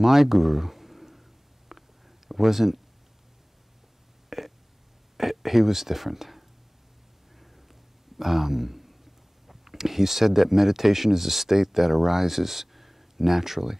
My guru wasn't, he was different. Um, he said that meditation is a state that arises naturally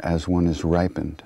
as one is ripened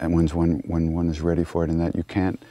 and when's when, when one is ready for it, and that you can't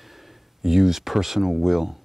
use personal will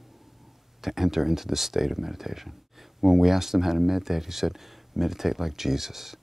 to enter into the state of meditation. When we asked him how to meditate, he said, meditate like Jesus.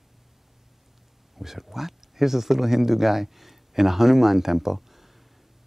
We said, what? Here's this little Hindu guy in a Hanuman temple.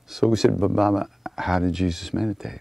So we said, but Baba, how did Jesus meditate?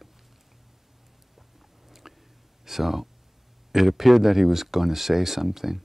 So it appeared that he was going to say something,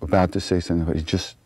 about to say something, but he just,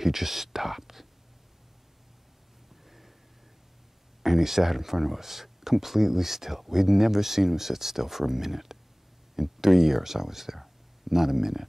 he just stopped. And he sat in front of us, completely still. We'd never seen him sit still for a minute. In three years I was there, not a minute,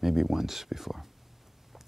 maybe once before.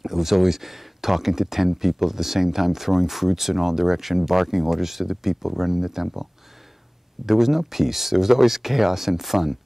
It was always talking to 10 people at the same time, throwing fruits in all directions, barking orders to the people running the temple there was no peace. There was always chaos and fun.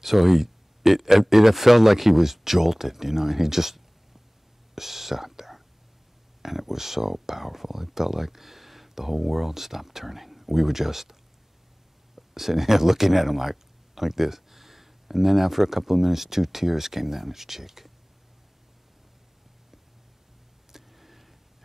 So he, it, it felt like he was jolted, you know, and he just sat there. And it was so powerful. It felt like the whole world stopped turning. We were just sitting there looking at him like, like this. And then after a couple of minutes, two tears came down his cheek.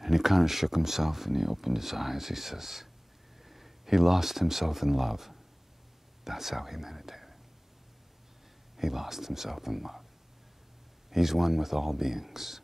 And he kind of shook himself and he opened his eyes. He says, he lost himself in love. That's how he meditated. He lost himself in love. He's one with all beings.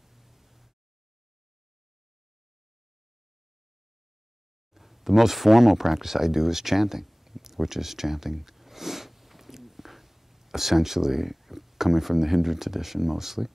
The most formal practice I do is chanting, which is chanting essentially coming from the Hindu tradition mostly.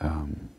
Um,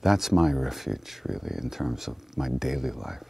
that's my refuge, really, in terms of my daily life.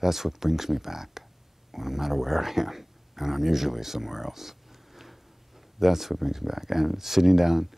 That's what brings me back, no matter where I am, and I'm usually somewhere else. That's what brings me back. And sitting down,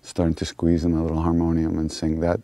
starting to squeeze in my little harmonium and sing, that,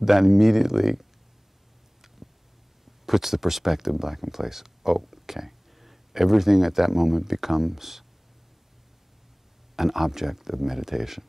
that immediately puts the perspective back in place. Okay. Everything at that moment becomes an object of meditation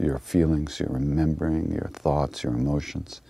your feelings, your remembering, your thoughts, your emotions,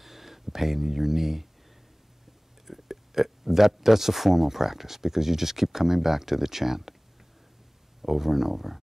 the pain in your knee. Uh, that, that's a formal practice because you just keep coming back to the chant over and over.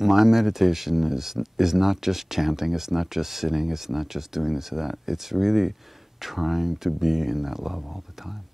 My meditation is, is not just chanting, it's not just sitting, it's not just doing this or that. It's really trying to be in that love all the time.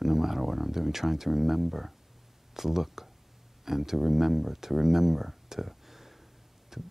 No matter what I'm doing, trying to remember, to look and to remember, to remember, to, to,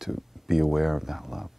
to be aware of that love.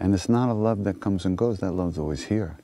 And it's not a love that comes and goes, that love's always here.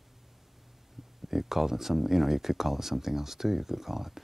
You call it some, you know, you could call it something else too. You could call it,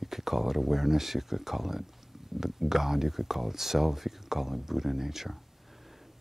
you could call it awareness, you could call it God, you could call it self, you could call it Buddha nature.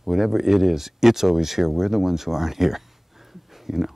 Whatever it is, it's always here. We're the ones who aren't here, you know.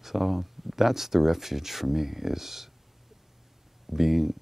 So that's the refuge for me, is being,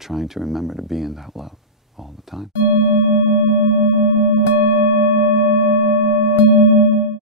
trying to remember to be in that love all the time.